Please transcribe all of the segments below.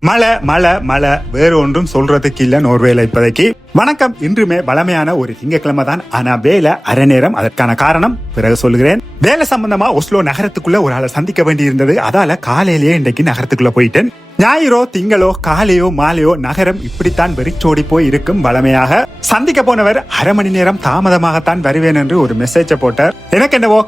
மழை மழை மழை. வேறு ஒன்றும் சொல்றதுக்கு இல்ல நோர்வேல இப்போதைக்கு. வணக்கம். இன்றுமே பழமையான ஒரு திங்கட்கிழமை தான். ஆனா வேலை அரை நேரம். அதற்கான காரணம் பிறகு சொல்லுகிறேன். வேலை சம்பந்தமா ஒஸ்லோ நகரத்துக்குள்ள ஒரு ஆளை சந்திக்க வேண்டி இருந்தது அதால காலையிலேயே இன்றைக்கு நகரத்துக்குள்ள போயிட்டேன். ஞாயிறோ திங்களோ காலையோ மாலையோ நகரம் இப்படித்தான் வெறிச்சோடி போய் இருக்கும் வளமையாக. சந்திக்க போனவர் அரை மணி நேரம் தாமதமாகத்தான் வருவேன் என்று ஒரு மெசேஜை போட்டார். எனக்கு என்னவோ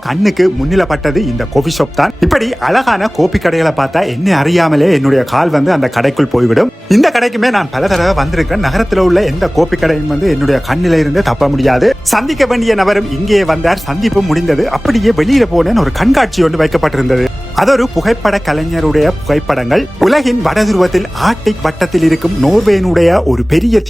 கண்ணுக்கு முன்னிலப்பட்டது இந்த கோபி ஷாப் தான். இப்படி அழகான கோபி கடைகளை பார்த்தா என்ன அறியாமலே என்னுடைய கால் வந்து அந்த கடைக்குள் போய்விடும். இந்த கடைக்குமே நான் பல தடவை வந்திருக்கேன் நகரத்தில் உள்ள எந்த கோபி கடையும் வந்து என்னுடைய கண்ணில இருந்து தப்ப முடியாது. சந்திக்க வேண்டிய நபரும் இங்கே வந்தார். சந்திப்பு முடிந்தது. அப்படியே வெளியில போனேன் ஒரு கண்காட்சி ஒன்று வைக்கப்பட்டிருந்தது. அதொரு புகைப்பட கலைஞருடைய புகைப்படங்கள். உலகின் வடதுருவத்தில் ஆர்டிக் வட்டத்தில் இருக்கும் நோர்வேனுடைய ஒரு பெரிய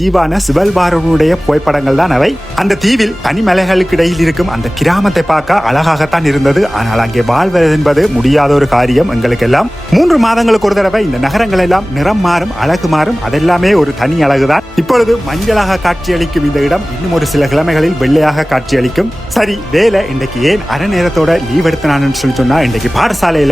தீவான சிவல்பாரனுடைய புகைப்படங்கள் தான் அவை. அந்த தீவில் தனிமலைகளுக்கு இடையில் இருக்கும் அந்த கிராமத்தை பார்க்க அழகாகத்தான் இருந்தது. ஆனால் அங்கே வாழ்வது என்பது முடியாத ஒரு காரியம் எங்களுக்கு எல்லாம் மூன்று மாதங்களுக்கு ஒரு தடவை இந்த நகரங்கள் எல்லாம் நிறம் மாறும் அழகு மாறும். அதெல்லாமே ஒரு தனி அழகுதான். இப்பொழுது மஞ்சளாக காட்சியளிக்கும் இந்த இடம் இன்னும் ஒரு சில கிழமைகளில் வெள்ளையாக காட்சியளிக்கும். சரி வேலை இன்றைக்கு ஏன் அரை நேரத்தோட லீவ் எடுத்தனான்னு சொல்லி சொன்னா இன்றைக்கு பாடசாலையில்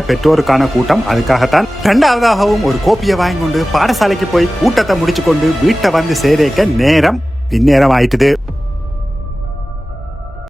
பெற்றோருக்கான கூட்டம். அதுக்காகத்தான் ரெண்டாவதாகவும் ஒரு கோப்பியை வாங்கி கொண்டு பாடசாலைக்கு போய் கூட்டத்தை முடிச்சு கொண்டு வீட்டை வந்து சேரேக்க நேரம் பின்னேரம் ஆயிட்டுது.